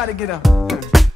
Everybody get up.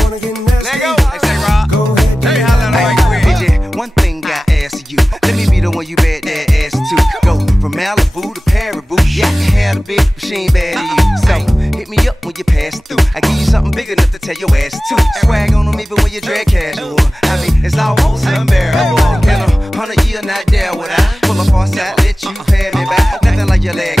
you bet that ass too. Go from Malibu to Paribu. Yeah, I can have a big machine bad to you. So hit me up when you pass through. I give you something big enough to tell your ass too. Swag on them even when you're drag casual. I mean, it's almost unbearable. In a hundred year not down would I pull up on side, let you pay me back. Nothing like your leg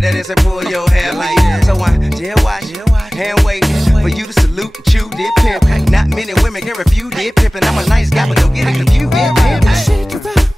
back that ass and pull your hair like that. So I jail watch, hand wait for you to salute and chew dip pimp. Not many women can refuse dip pimp, and I'm a nice guy, but don't get it confused. it up.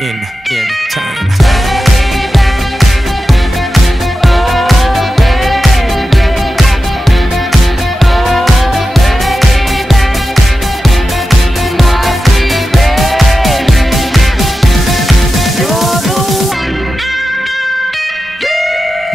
In in time.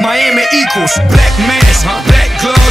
Miami equals black mask, black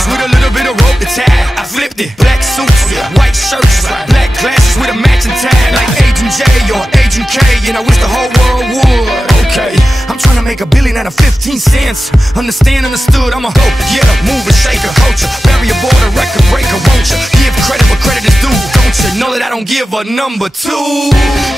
gloves with a little bit of rope to tie. I flipped it, black suits, white shirts, black glasses with a matching tie, like Agent J or Agent K, and I wish the whole world would. Okay, I'm trying to make a billion out of 15 cents. Understand, understood, I'm a hoe, yeah, mover, shaker, culture, barrier border, record breaker, won't you? Give credit where credit is due, don't you? Know that I don't give a number two.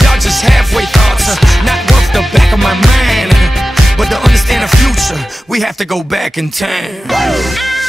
Y'all just halfway thoughts, uh, not worth the back of my mind. But to understand the future, we have to go back in time.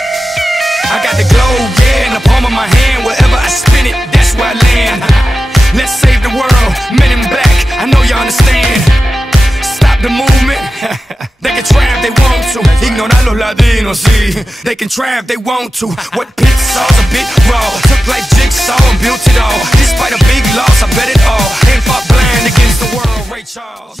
They can try if they want to. Ignorar los latinos, sí. They can try if they want to. What pit saw's a bit raw. Took like jigsaw and built it all. Despite a big loss, I bet it all. Ain't fought blind against the world, Ray Charles.